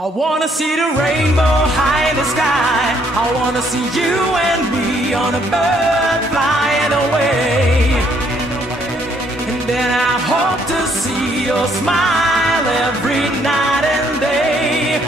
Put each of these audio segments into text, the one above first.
I wanna see the rainbow high in the sky. I wanna see you and me on a bird flying away. And then I hope to see your smile every night and day.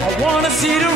I wanna see the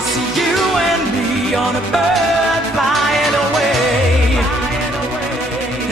Wanna see you and me on a bird flying away.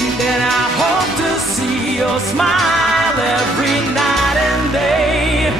And then I hope to see your smile every night and day.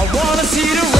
I wanna see the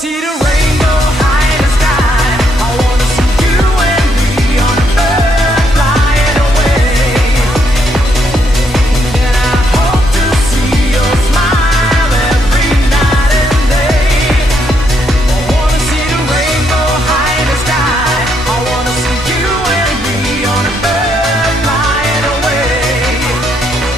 see the